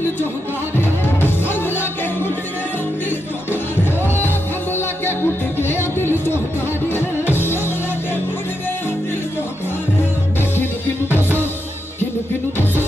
दिल जो हारे हमला के उठ गया दिल जो हारे। हमला के उठ गया दिल जो हारे। हमला के उठ गया दिल जो हारे। मैं किन किन दसा किन किन दसा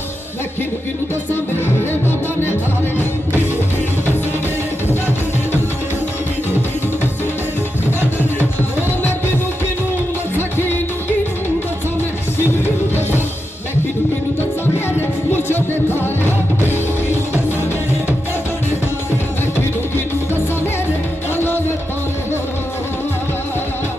दसा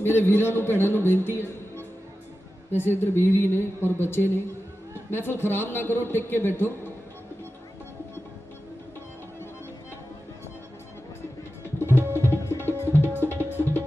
ਮੇਰੇ ਵੀਰਾਂ ਨੂੰ, ਭੈਣਾਂ ਨੂੰ ਬੇਨਤੀ ਹੈ। ਵੈਸੇ ਇੱਧਰ ਵੀਰ ਹੀ ਨੇ ਪਰ ਬੱਚੇ ਨੇ। ਮਹਿਫਲ ਖਰਾਬ ਨਾ ਕਰੋ, ਟਿਕ ਕੇ ਬੈਠੋ।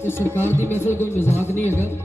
ਇਹ ਸਰਕਾਰ ਦੀ ਮਹਿਫਲ ਕੋਈ ਮਜ਼ਾਕ ਨਹੀਂ ਹੈਗਾ।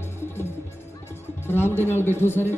ਆਰਾਮ ਦੇ ਨਾਲ ਬੈਠੋ ਸਾਰੇ।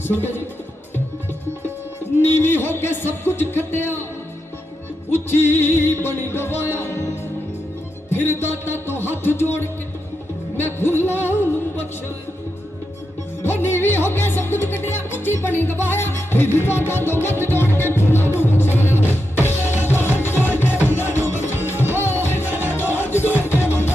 ਸੁਣਦੇ ਜੀ। ਨੀਵੀਂ ਹੋ ਕੇ ਸਭ ਕੁਝ ਖੱਟਿਆ। ਉੱਚੀ ਬਣੀ ਗਵਾਇਆ। ਫਿਰ ਦਾਤਾ ਤੋਂ ਹੱਥ ਜੋੜ ਕੇ ਮੈਂ ਖੁੱਲਾ ਨੂੰ ਬਖਸ਼ਾਇਆ। ਉਹ ਨੀਵੀਂ ਹੋ ਗਿਆ ਸਭ ਕੁਝ ਕੱਟਿਆ ਉੱਚੀ ਬਣੀ ਗਵਾਇਆ। ਫਿਰ ਦਾਤਾ ਤੋਂ ਹੱਥ ਜੋੜ ਕੇ ਖੁੱਲਾ ਨੂੰ ਬਖਸ਼ਾਇਆ।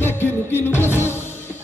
ਰਿਹਾ ਮੈਂ ਕਿਨੂੰ ਕਿਨੂੰ ਦੱਸਾਂ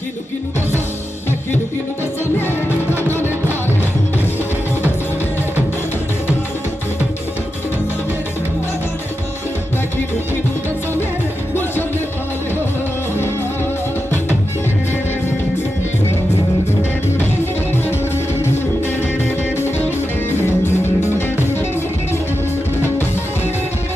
ਕਿਨੂੰ ਕਿਨੂੰ ਦੱਸਾਂ ਮੈਂ ਕਿਨੂੰ ਕਿਨੂੰ ਦੱਸਾਂ ਮੇਰੇ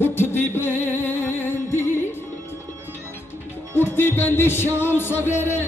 ਉੱਠਦੀ ਬੈਂਦੀ ਉੱਠਦੀ ਬੈਂਦੀ ਸ਼ਾਮ ਸਵੇਰੇ।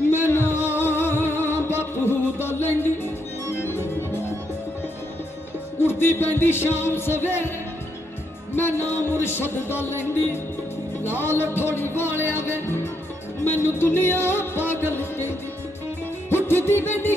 ਮੈਂ ਨਾ ਬਾਪੂ ਦਾ ਲੈਂਦੀ। ਉੱਠਦੀ ਬੈਂਦੀ ਸ਼ਾਮ ਸਵੇਰੇ, ਮੈਂ ਨਾ ਮੁਰਸ਼ਦ ਦਾ ਲੈਂਦੀ। ਲਾਲ ਠੋੜੀ ਵਾਲਿਆ ਵੇ, ਮੈਨੂੰ ਦੁਨੀਆ ਪਾਗਲ ਕਹਿੰਦੀ। ਉੱਠਦੀ ਬੈਂਦੀ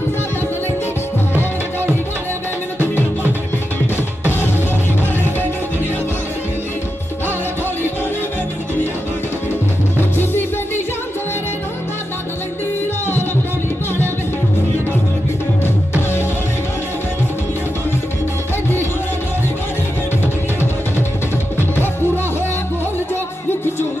ਕਿਨੂੰ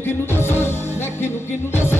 ਕਿਨੂੰ ਦੱਸਾਂ ਮੈਂ ਕਿਨੂੰ ਕਿਨੂੰ ਦੱਸਾਂ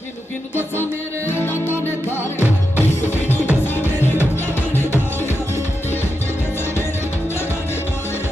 ਕਿਨੂੰ ਕਿਨੂੰ ਦੱਸਾਂ ਮੇਰੇ ਦਾਤਾ ਨੇ ਧਾਰਿਆ ਕਿਨੂੰ ਕਿਨੂੰ ਦੱਸਾਂ ਮੇਰੇ ਦਾਤਾ ਨੇ ਧਾਰਿਆ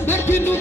ਮੈਂ ਕਿਨੂੰ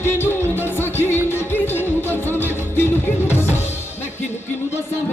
ਕਿਨੂੰ ਦੱਸਾਂ